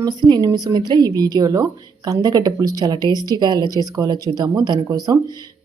నమస్తే నేను మీ సుమిత్ర. ఈ వీడియోలో కందగడ్డ పులుసు చాలా టేస్టీగా ఎలా చేసుకోవాలో చూద్దాము. దానికోసం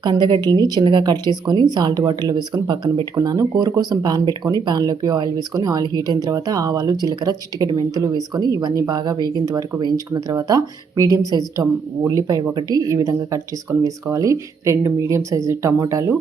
కందగడ్డలని చిన్నగా కట్ చేసుకొని సాల్ట్ వాటర్లో వేసుకొని పక్కన పెట్టుకున్నాను. కూర కోసం పాన్ పెట్టుకొని పాన్లోకి ఆయిల్ వేసుకొని ఆయిల్ హీట్ అయిన తర్వాత ఆవాలు జీలకర్ర చిటికెడు మెంతులు వేసుకొని ఇవన్నీ బాగా వేగేంత వరకు వేయించుకున్న తర్వాత మీడియం సైజు టమ్ ఉల్లిపాయ ఒకటి ఈ విధంగా కట్ చేసుకొని వేసుకోవాలి. రెండు మీడియం సైజు టమోటాలు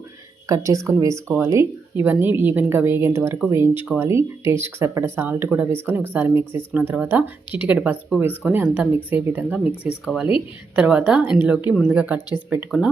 కట్ చేసుకొని వేసుకోవాలి. ఇవన్నీ ఈవెన్గా వేగేంత వరకు వేయించుకోవాలి. టేస్ట్కి సరిపడా సాల్ట్ కూడా వేసుకొని ఒకసారి మిక్స్ చేసుకున్న తర్వాత చిటికెడు పసుపు వేసుకొని అంతా మిక్స్ అయ్యే విధంగా మిక్స్ చేసుకోవాలి. తర్వాత ఇందులోకి ముందుగా కట్ చేసి పెట్టుకున్న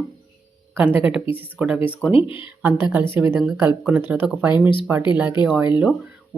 కందగడ్డ పీసెస్ కూడా వేసుకొని అంతా కలిసే విధంగా కలుపుకున్న తర్వాత ఒక ఫైవ్ మినిట్స్ పాటు ఇలాగే ఆయిల్లో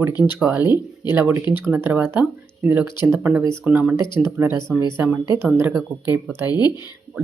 ఉడికించుకోవాలి. ఇలా ఉడికించుకున్న తర్వాత ఇందులోకి చింతపండు వేసుకున్నామంటే చింతపండు రసం వేసామంటే తొందరగా కుక్ అయిపోతాయి.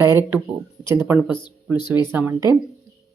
డైరెక్ట్ చింతపండు పులుసు వేసామంటే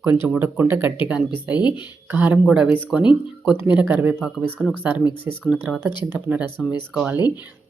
కొంచెం ఉడకకుండా గట్టిగా అనిపిస్తాయి. కారం కూడా వేసుకొని కొత్తిమీర కరివేపాకు వేసుకొని ఒకసారి మిక్స్ చేసుకున్న తర్వాత చింతపండు రసం వేసుకోవాలి.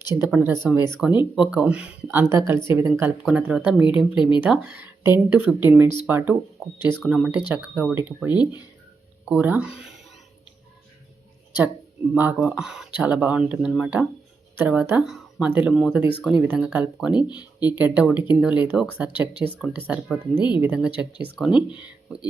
చింతపండు రసం వేసుకొని ఒక అంతా కలిసే విధంగా కలుపుకున్న తర్వాత మీడియం ఫ్లేమ్ మీద టెన్ టు ఫిఫ్టీన్ మినిట్స్ పాటు కుక్ చేసుకున్నామంటే చక్కగా ఉడికిపోయి కూర చక్ బాగా చాలా బాగుంటుందన్నమాట. తర్వాత మధ్యలో మూత తీసుకొని ఈ విధంగా కలుపుకొని ఈ గడ్డ ఉడికిందో లేదో ఒకసారి చెక్ చేసుకుంటే సరిపోతుంది. ఈ విధంగా చెక్ చేసుకొని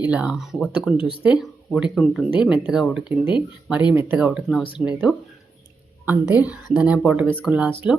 ఇలా ఒత్తుకుని చూస్తే ఉడికి ఉంటుంది. మెత్తగా ఉడికింది. మరీ మెత్తగా ఉడకన అవసరం లేదు. అంతే ధనియా పౌడర్ వేసుకుని లాస్ట్లో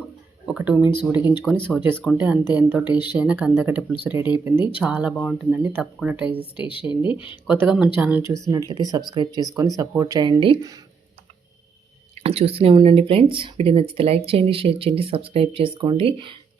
ఒక టూ మినిట్స్ ఉడికించుకొని సర్వ్ చేసుకుంటే అంతే. ఎంతో టేస్ట్ అయినా కందగడ్డ పులుసు రెడీ అయిపోయింది. చాలా బాగుంటుందండి. తప్పకుండా ట్రై చేసి టేస్ట్ చేయండి. కొత్తగా మన ఛానల్ చూస్తున్నట్లయితే సబ్స్క్రైబ్ చేసుకొని సపోర్ట్ చేయండి. చూస్తూనే ఉండండి ఫ్రెండ్స్. వీడియో నచ్చితే లైక్ చేయండి షేర్ చేయండి సబ్స్క్రైబ్ చేసుకోండి.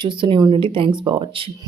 చూస్తూనే ఉండండి. Thanks for watching.